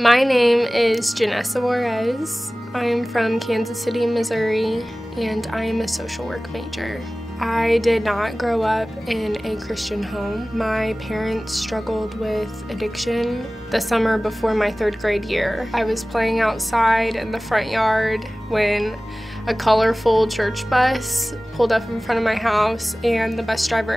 My name is Jenessa Juarez. I'm from Kansas City, Missouri, and I am a social work major. I did not grow up in a Christian home. My parents struggled with addiction the summer before my third grade year. I was playing outside in the front yard when a colorful church bus pulled up in front of my house and the bus driver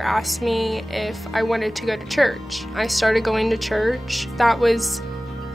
asked me if I wanted to go to church. I started going to church. That was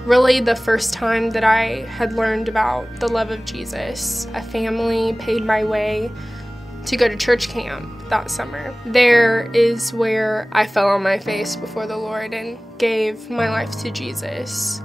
really the first time that I had learned about the love of Jesus. A family paid my way to go to church camp that summer. There is where I fell on my face before the Lord and gave my life to Jesus.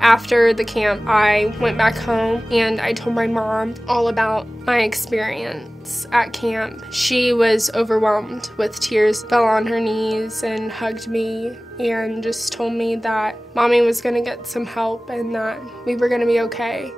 After the camp, I went back home and I told my mom all about my experience at camp. She was overwhelmed with tears, fell on her knees and hugged me and just told me that mommy was going to get some help and that we were going to be okay.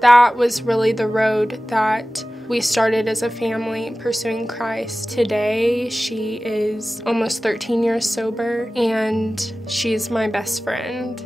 That was really the road that we started as a family pursuing Christ. Today, she is almost 13 years sober and she's my best friend.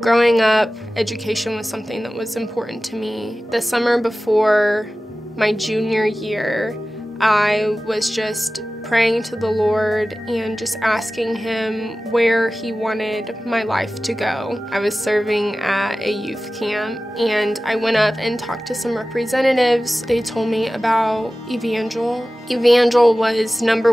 Growing up, education was something that was important to me. The summer before my junior year, I was just praying to the Lord and just asking Him where He wanted my life to go. I was serving at a youth camp and I went up and talked to some representatives. They told me about Evangel. Evangel was number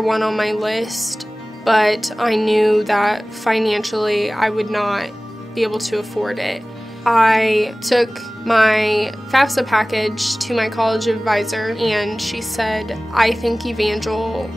one on my list, but I knew that financially I would not be able to afford it. I took my FAFSA package to my college advisor and she said, I think Evangel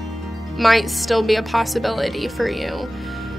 might still be a possibility for you.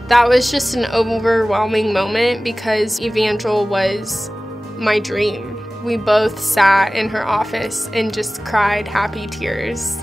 That was just an overwhelming moment because Evangel was my dream. We both sat in her office and just cried happy tears.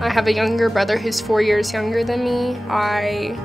I have a younger brother who's four years younger than me. I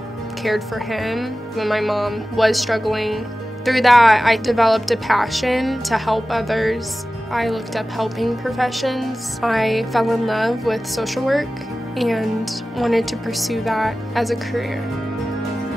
cared for him when my mom was struggling. Through that, I developed a passion to help others I looked up helping professions. I fell in love with social work and wanted to pursue that as a career.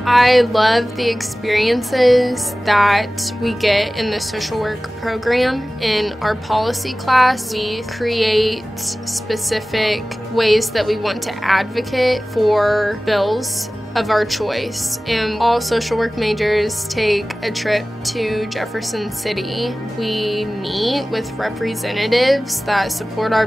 I love the experiences that we get in the social work program. In our policy class, we create specific ways that we want to advocate for bills of our choice. And all social work majors take a trip to Jefferson City. We meet with representatives that support our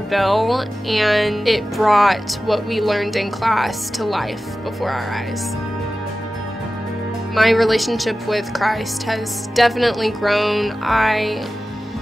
bill, and it brought what we learned in class to life before our eyes. My relationship with Christ has definitely grown. I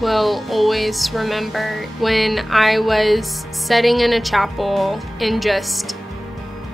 will always remember when I was sitting in a chapel and just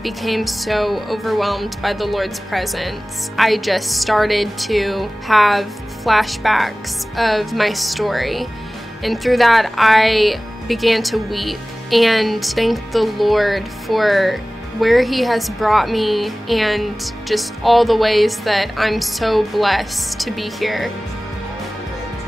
became so overwhelmed by the Lord's presence, I just started to have flashbacks of my story. And through that, I began to weep and thank the Lord for where He has brought me and just all the ways that I'm so blessed to be here.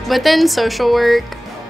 Within social work,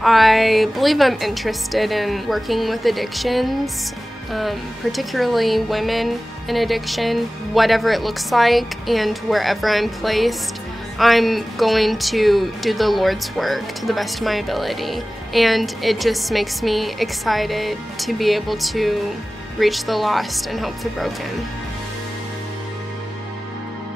I believe I'm interested in working with addictions um, particularly women in addiction, whatever it looks like and wherever I'm placed. I'm going to do the Lord's work to the best of my ability. And it just makes me excited to be able to reach the lost and help the broken.